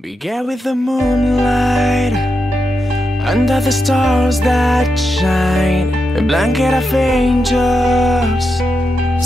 Began with the moonlight under the stars that shine. A blanket of angels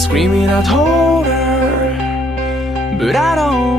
screaming out, hold her, but I don't.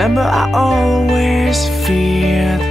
Remember, I always feared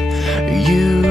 you.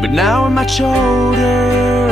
But now I'm much older.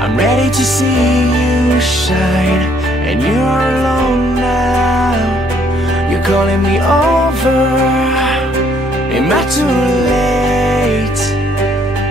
I'm ready to see you shine, and you are alone now. You're calling me over. Am I too late?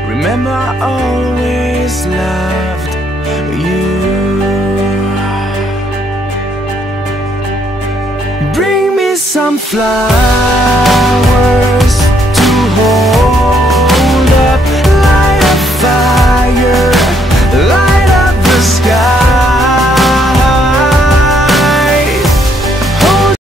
Remember, I always loved sunflower